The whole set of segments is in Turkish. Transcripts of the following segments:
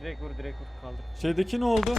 Direkt vur direkt vur kaldır. Şeydeki ne oldu?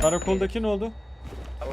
Karakoldaki ne oldu?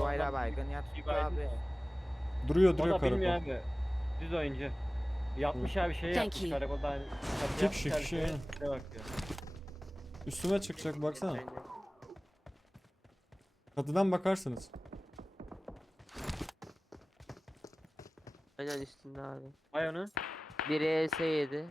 O ayrı baygın yat İyi Utku baygın. abi. Duruyor O duruyor da bilmiyor karakol. abi. Düz oyuncu. Yapmış abi şey Thank yapmış you. karakolda hani. Kişi, kişi, şey. aynen. Bakıyor. Üstüme çıkacak baksana. Çatıdan bakarsınız. Aynen üstünde abi. Ay onu. Biri ES yedi.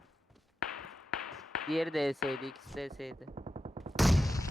Diğeri de ES yedi. İkisi de ES yedi.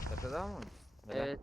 Çatıda mı? Helal. Evet.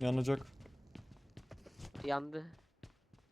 Yanacak. Yandı.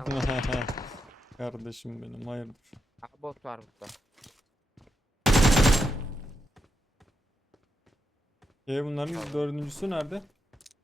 Kardeşim benim hayırdır. Abi bot var burada. E bunların Tamam. dördüncüsü nerede?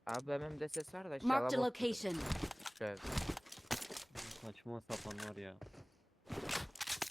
Abi benim de ses var da Marked inşallah a bot. location. Şöyle. Saçma sapan var ya.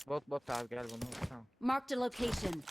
Bot bot abi gel bunu vursana. Marked a location.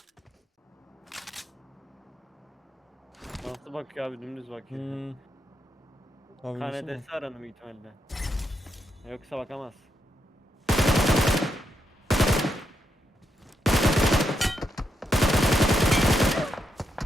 Nasıl bakıyor abi dümdüz bakıyor. Hmm. Abi KND'si aranı büyük ihtimalle. Yoksa bakamaz.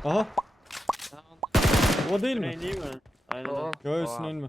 Aha o değil mi? Güney değil mi? Aynen. Oo. Göğsüne Oha. inme.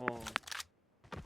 Oo.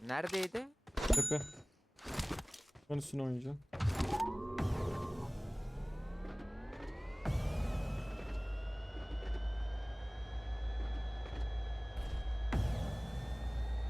Neredeydi? Tepe. Ben üstüne oynayacağım.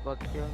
Bakıyor.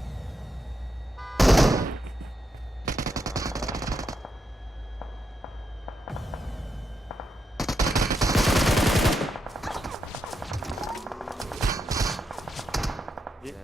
Ye-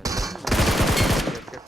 Yok yok.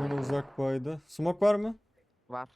Ben uzak baydı. Smoke var mı? Var.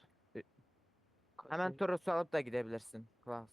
Hemen Toros'u alıp da gidebilirsin. Klaus.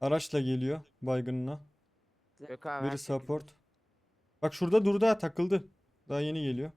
Araçla geliyor baygınına. Abi. Biri support. Bak şurada durdu ha takıldı. Daha yeni geliyor.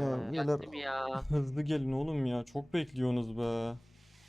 Ee, Ha, ya. Hızlı gelin oğlum ya. Çok bekliyorsunuz be.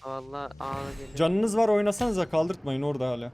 Vallahi ağla geliyor. Canınız var oynasanıza kaldırtmayın orada hala.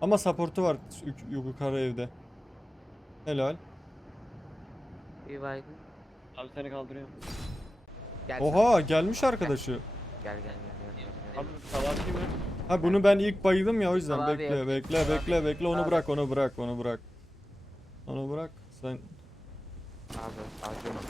Ama supportu var yuk- yukarı evde. Helal. Bir baygın. Abi seni kaldırıyorum. gel sen. Oha gelmiş arkadaşı. Gel gel gel. gel, gel. Abi savaşçı mı? Ha bunu ben ilk bayıldım ya o yüzden Abi bekle bekle Abi- bekle bekle onu Abi. bırak onu bırak onu bırak. Onu bırak sen Abi acıma.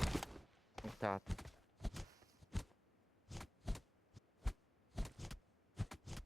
İtaat.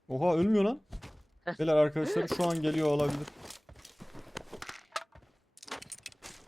Oha ölmüyor lan. Beyler arkadaşlar şu an geliyor olabilir.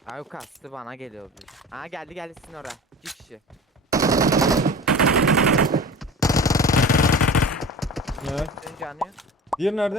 Abi kastı bana geliyor. bir. Aa geldi geldi sizin oraya. İki kişi. Senin canı yok. Diğer nerede?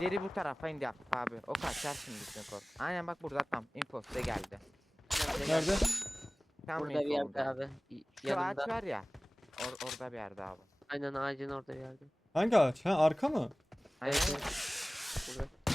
Diğeri bu tarafa indi abi. O kaçar şimdi info. Aynen bak burada tam info size geldi. Nerede? Tam Burada bir yerde info'da. abi. y- Şu Yanında. ağaç var ya. Or orada bir yerde abi. Aynen ağacın orada bir yerde. Hangi ağaç? Ha arka mı? Aynen. Evet, evet. Burada.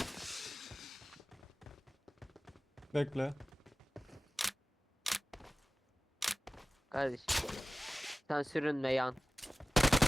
Bekle. Kardeşim. Sen sürünme yan.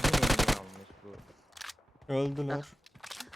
Yeni almış bu. Öldüler.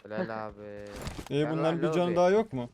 Helal abi. E Gel bunların bir can lobi. daha yok mu?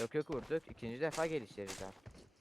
Yok yok vurduk. İkinci defa gelişleri abi.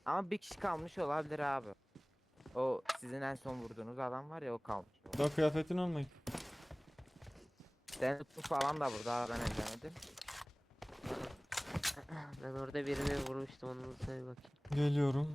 Ama bir kişi kalmış olabilir abi. O sizin en son vurduğunuz adam var ya o kalmış. Daha kıyafetini almayın. Tutun falan da burada ben ellemedim. Ben orada birini vurmuştum onu da söyle bakayım. Geliyorum.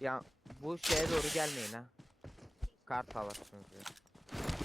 Ya bu şeye doğru gelmeyin ha. Kart alırsınız diyor.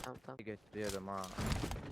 Tamam tamam. Götürüyordum ha.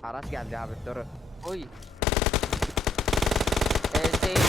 Araç geldi abi doğru. Oy. Enseydi.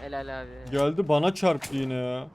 Helal abi. Geldi bana çarptı yine ya.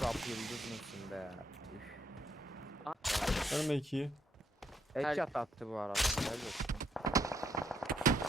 Top yıldız mısın be? Verme ikiyi. Headshot attı bu arada. Helal olsun.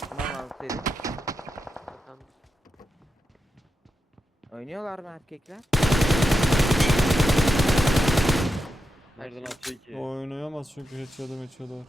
Tamam abi seri. Tamam. Oynuyorlar mı erkekler? Nereden atıyor ki? Oynayamaz çünkü headshot'ı var.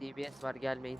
ilgili bir DBS var gelmeyin.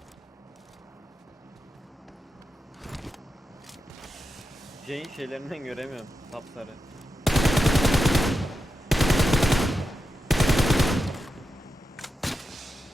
Jane şeylerinden göremiyorum. Sapsarı.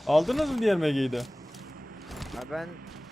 Aldınız mı diğer MG'yi de? Ha ben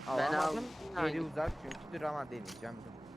Ben alamadım. aldım. Geri uzak çünkü dur ama deneyeceğim.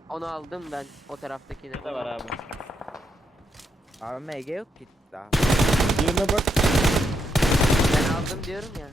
Onu aldım ben o taraftakini. Ne var abi? Abi MG yok ki daha. Diğerine bak. Ben aldım diyorum ya.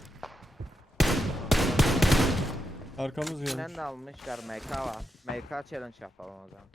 Arkamız gelmiş. de almışlar MK var. MK challenge yapalım o zaman.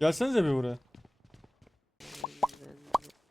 Gelsenize bir buraya.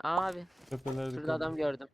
Abi Tepelerde. şurada kaldı. adam gördüm.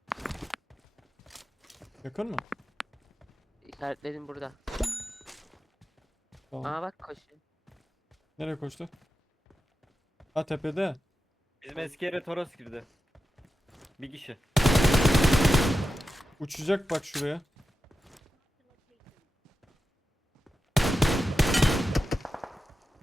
Yakın mı? İşaretledim burada. Tamam. Aa bak koşuyor. Nereye koştu? Ha tepede. Bizim eski yere Toros girdi. Bir kişi. Uçacak bak şuraya.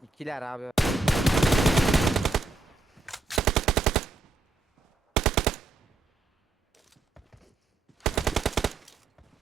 İkiler abi.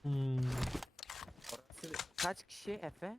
Hmm. Orası kaç kişi Efe?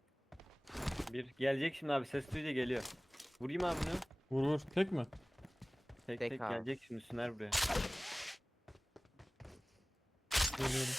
Bir gelecek şimdi abi ses duyunca geliyor. Vurayım abi bunu. Vur vur. Tek mi? Tek Tek tek, abi. gelecek şimdi Süner buraya. Geliyorum.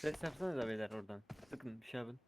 Ses yapsanıza beyler oradan. Sıkın bir şey yapın.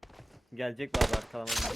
Gelecek abi arkalamadan.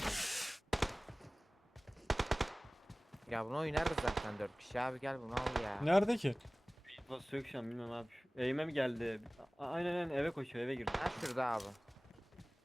Ya bunu oynarız zaten 4 kişi abi gel bunu al ya. Nerede ki? Nasıl yok şu an bilmem abi. Eğime mi geldi? A- aynen aynen eve koşuyor eve girdi. Ha şurada abi.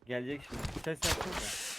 Gelecek şimdi. Ses yapsanıza.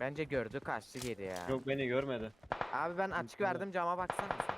Bence gördü kaçtı geri ya. Yok beni görmedi. Abi ben açık verdim cama baksana sen.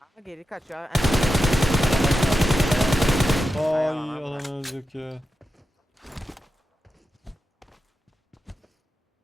Aa geri kaçıyor. abi. Ay aman abi. alan ölecek ya.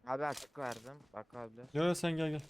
Abi açık verdim. Bak abi. Ya sen gel gel.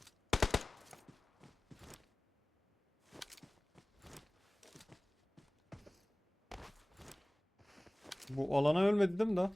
Bu alana ölmedi değil mi da?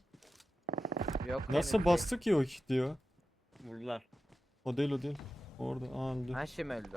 Yok Nasıl henüz bastı ki o kit diyor. Vurdular. O değil o değil. Orada aa öldü. değil. Ha şimdi öldü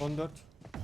o. 14.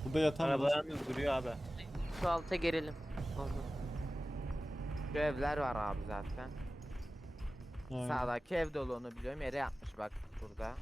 Burada yatan var. duruyor abi. Şu alta girelim. Oldu. Şu evler var abi zaten. Aynen. Sağdaki ev dolu onu biliyorum. Yere yatmış bak burada.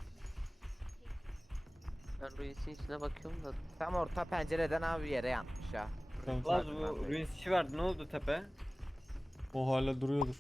Ben Ruins'in içine bakıyorum da. Tam orta pencereden abi yere yatmış ya. Tamam. Laz bu ruins işi vardı ne oldu tepe? O hala duruyordur.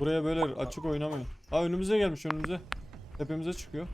Buraya böyle açık oynamayın. Aa önümüze gelmiş önümüze. Tepemize çıkıyor.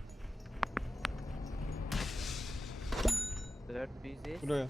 4 biziz. Buraya.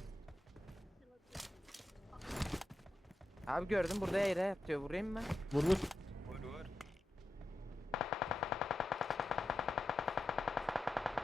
Abi gördüm burada yere yatıyor. Vurayım mı? Vur vur.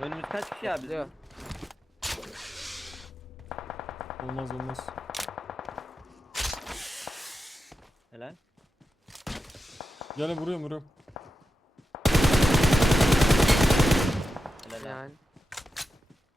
Önümüz kaç kişi abi? Bekliyor. Olmaz olmaz. Helal. Gel vuruyorum vuruyorum. Helal abi. Yani.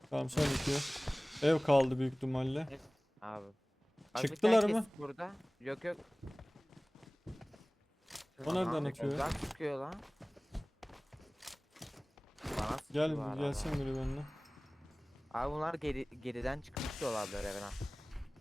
Tamam son iki. Ev kaldı büyük ihtimalle. Abi. Bir Çıktılar tane mı? kesin Burada. Yok yok. O nereden atıyor? Uzak çıkıyor lan. Bana sıkıyor Gel bu arada. gelsin biri benimle. Abi bunlar geri, geriden çıkmış da olabilir evine.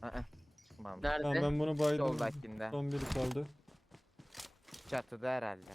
Aa, çıkmamış. Nerede? Tamam ben bunu baydım. Soldakinde. Son biri kaldı. Çatıda herhalde.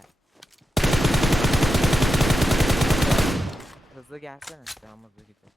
Hızlı gelsene sen hızlı gidiyor.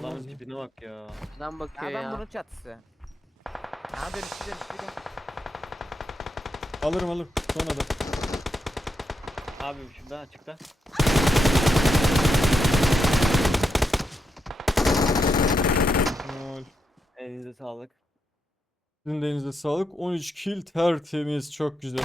Adamın tipine bak ya. Adam bakıyor Ya ben bunun çatısı. Ha dönüştü dönüştü gel. Alırım alırım. Sonra da. Abi şurada açıkta. Helal. Elinize sağlık. Sizin de elinize sağlık. 13 kill tertemiz. Çok güzel.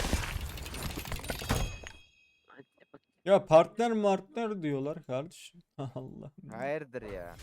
Ya partner martner diyorlar kardeşim. Allah. Hayırdır ya.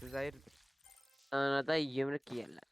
Siz hayırdır. Sonra da yumruk yerler.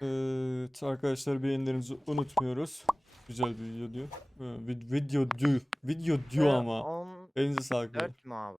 Evet arkadaşlar beğenilerinizi unutmuyoruz. Güzel bir video diyor. Ee, vid- video diyor. Video diyor Ee, ama. Elinize sağlık. Dört mü abi?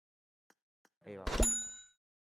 Eyvallah.